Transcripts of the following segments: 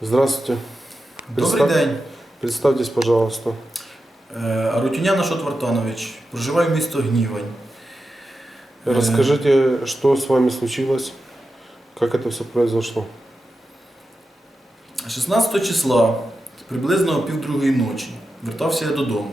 Здравствуйте. Добрий Представ- день. Представьтесь, пожалуйста. Е, Арутюнян Ашот Вартанович. Проживаю місто Гнівань. Э, Расскажите, что с вами случилось, как это все произошло. 16 числа, приблизно о півдругої ночі, вертався я додому.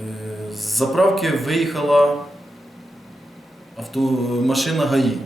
Е, З заправки виїхала автомашина ГАІ.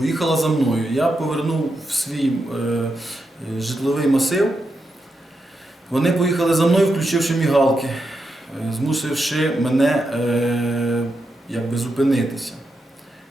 Поїхала за мною. Я повернув в свій е, е, житловий масив. Вони поїхали за мною, включивши мігалки, е, змусивши мене е, якби зупинитися.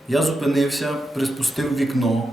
Я зупинився, приспустив вікно.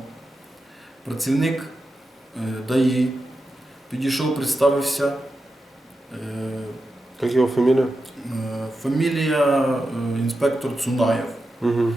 Працівник е, ДАІ підійшов, представився. Е, Как его фамилия? е, Фамілія е, інспектор Цунаєв. Угу.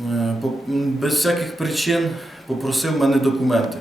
Е, Без всяких причин попросив мене документи.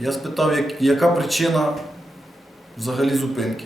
Я спитав, яка причина взагалі зупинки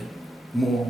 мого.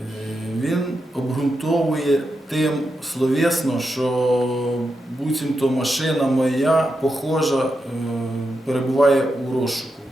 Е, Він обґрунтовує тим словесно, що буцімто машина моя похожа, е, перебуває у розшуку.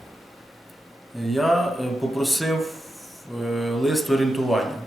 Я попросив лист орієнтування.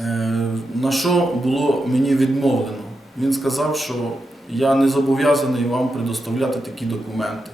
Е, На що було мені відмовлено? Він сказав, що я не зобов'язаний вам предоставляти такі документи.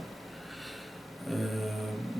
Е,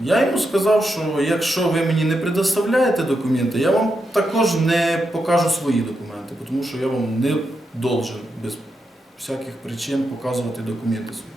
Я йому сказав, що якщо ви мені не предоставляєте документи, я вам також не покажу свої документи, тому що я вам не должен без всяких причин показувати документи свої.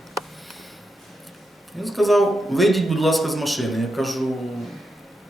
Він сказав, вийдіть, будь ласка, з машини. Я кажу,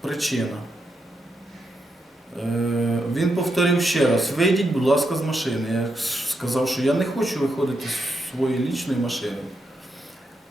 причина. Е, Він повторив ще раз: вийдіть, будь ласка, з машини. Я сказав, що я не хочу виходити з своєї лічної машини.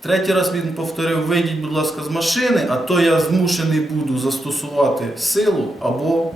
Третій раз він повторив: вийдіть, будь ласка, з машини, а то я змушений буду застосувати силу або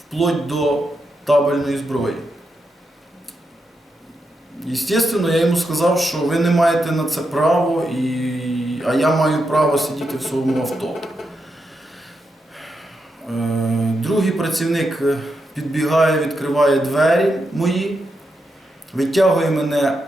вплоть до табельної зброї. Єстественно, я йому сказав, що ви не маєте на це право, і... а я маю право сидіти в своєму авто. Е, Другий працівник е, підбігає, відкриває двері мої, витягує мене,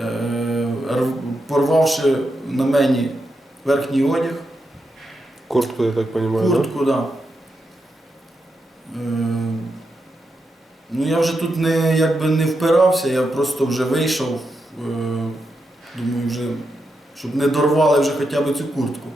е, порвавши на мені верхній одяг, Куртку, я так понимаю, куртку, да. Е, Ну, я вже тут не, якби не впирався, я просто вже вийшов. Думаю, вже, щоб не дорвали вже хоча б цю куртку.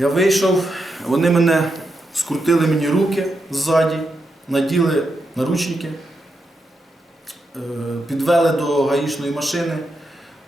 Я вийшов, вони мене скрутили мені руки ззаді, наділи наручники, е, підвели до гаїшної машини,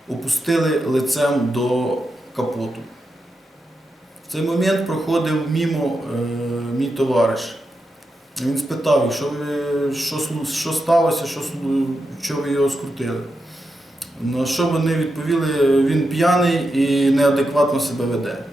опустили лицем до капоту. В цей момент проходив мімо е, мій товариш. Він спитав, що, ви, що, що сталося, що, що ви його скрутили. На що вони відповіли, він п'яний і неадекватно себе веде.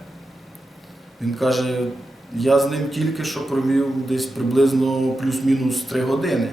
Він каже, я з ним тільки що провів десь приблизно плюс-мінус 3 години.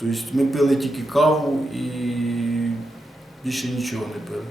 Тобто ми пили тільки каву і більше нічого не пили.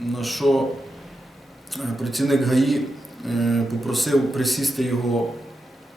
На що е, працівник ГАІ е, попросив присісти його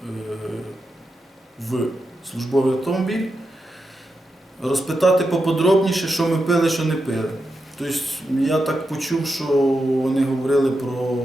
е, в службовий автомобіль, розпитати поподробніше, що ми пили, що не пили. Тобто я так почув, що вони говорили про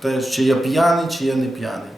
те, чи я п'яний, чи я не п'яний.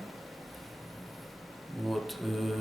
От. е,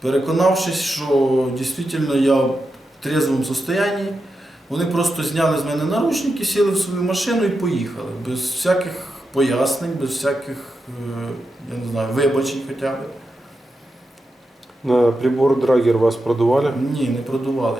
Переконавшись, що дійсно я в трезвому стані, вони просто зняли з мене наручники, сіли в свою машину і поїхали. Без всяких пояснень, без всяких, е, я не знаю, вибачень хоча б. На прибор Драгер вас продували? Ні, не продували.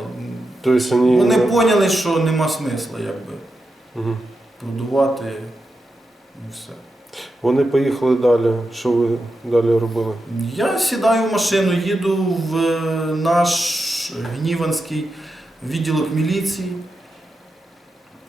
То есть они... Вони поняли, що нема смисла якби, Мгм. продувати і все. Вони поїхали далі. Що ви далі робили? Я сідаю в машину, їду в е, наш гніванський відділок міліції.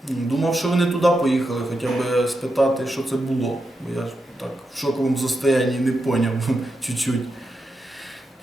Думав, що вони туди поїхали, хоча б спитати, що це було. Бо я так в шоковому состоянні не поняв чуть-чуть.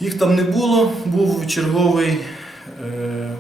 Їх там не було, був черговий. Е,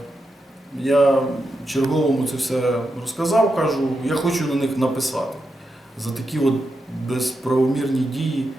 я черговому це все розказав, кажу, я хочу на них написати за такі от безправомірні дії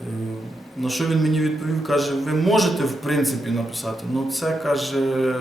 Е, На що він мені відповів, каже, ви можете в принципі написати, але це каже,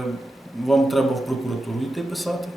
вам треба в прокуратуру йти писати,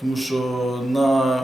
тому що на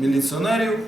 міліціонерів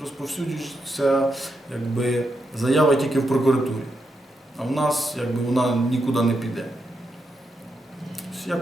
розповсюджується якби, заява тільки в прокуратурі. А в нас якби, вона нікуди не піде. Ось Я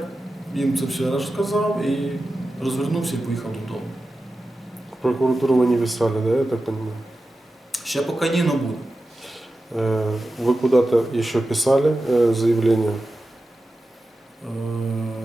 їм це все розказав і розвернувся і поїхав додому. В прокуратуру вы не писали, да, я так понимаю? Ще поки ні, но буде. Э, Вы куда-то еще писали э, заявление?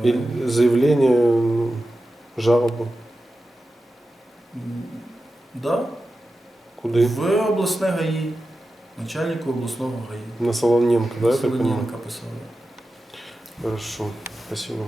Е, Или заявление, ну, жалобу? м, Да, Куды? в обласне ГАІ, начальнику обласного ГАІ. На Солоненко, да, я так понимаю? Солоненка писали. Хорошо, спасибо.